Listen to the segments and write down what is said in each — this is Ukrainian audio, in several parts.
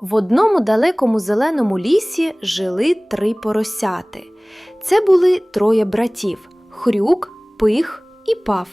В одному далекому зеленому лісі жили три поросяти. Це були троє братів Хрюк, Пих і Пав.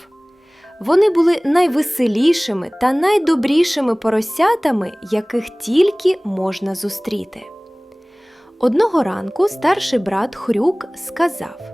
Вони були найвеселішими та найдобрішими поросятами, яких тільки можна зустріти. Одного ранку старший брат Хрюк сказав: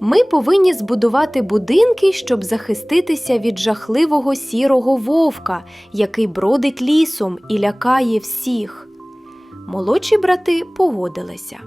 Ми повинні збудувати будинки, щоб захиститися від жахливого сірого вовка, який бродить лісом і лякає всіх. Молодші брати погодилися.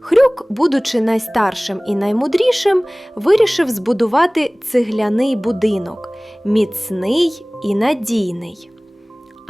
Хрюк, будучи найстаршим і наймудрішим, вирішив збудувати цегляний будинок, міцний і надійний.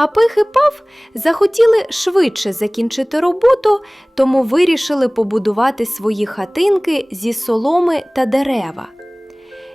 А пих і пав захотіли швидше закінчити роботу, тому вирішили побудувати свої хатинки зі соломи та дерева.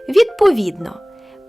Відповідно,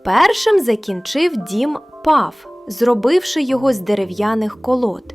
першим закінчив дім пав, зробивши його з дерев'яних колод.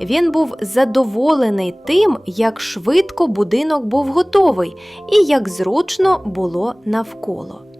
Він був задоволений тим, як швидко будинок був готовий і як зручно було навколо.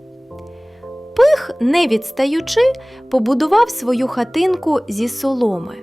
Пих, не відстаючи, побудував свою хатинку зі соломи.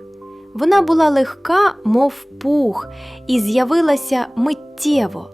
Вона була легка, мов пух, і з'явилася миттєво.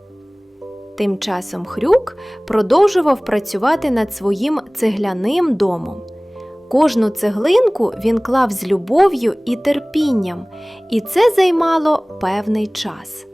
Тим часом Хрюк продовжував працювати над своїм цегляним домом. Кожну цеглинку він клав з любов'ю і терпінням, і це займало певний час.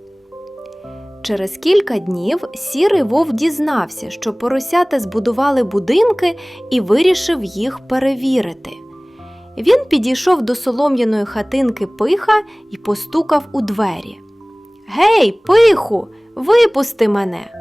Через кілька днів сірий вовк дізнався, що поросята збудували будинки і вирішив їх перевірити. Він підійшов до солом'яної хатинки пиха і постукав у двері. Гей, пиху, випусти мене.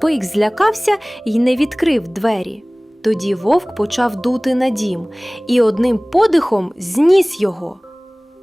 Пих злякався і не відкрив двері. Тоді вовк почав дути на дім і одним подихом зніс його.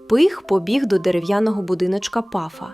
Пих побіг до дерев'яного будиночка пафа.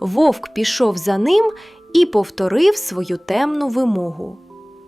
Вовк пішов за ним і повторив свою темну вимогу.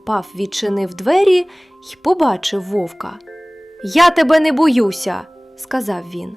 Паф відчинив двері й побачив вовка. Я тебе не боюся, сказав він.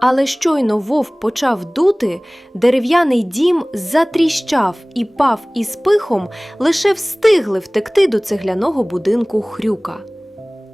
Але щойно вовк почав дути, дерев'яний дім затріщав, і пав із пихом лише встигли втекти до цегляного будинку хрюка.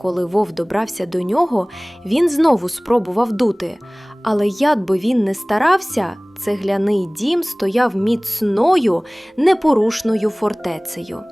Коли вовк добрався до нього, він знову спробував дути, але як би він не старався, цегляний дім стояв міцною, непорушною фортецею.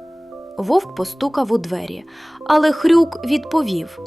Вовк постукав у двері, але хрюк відповів: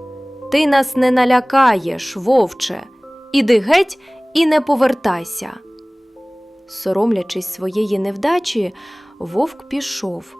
Ти нас не налякаєш, вовче, іди геть і не повертайся. Соромлячись своєї невдачі, вовк пішов.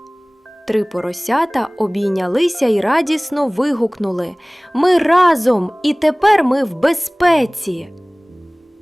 Три поросята обійнялися і радісно вигукнули Ми разом, і тепер ми в безпеці.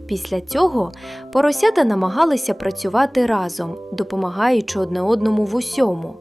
Після цього поросята намагалися працювати разом, допомагаючи одне одному в усьому.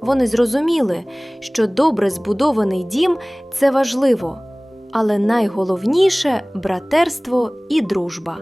Вони зрозуміли, що добре збудований дім це важливо, але найголовніше братерство і дружба.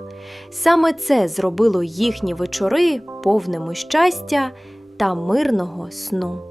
Саме це зробило їхні вечори повними щастя та мирного сну.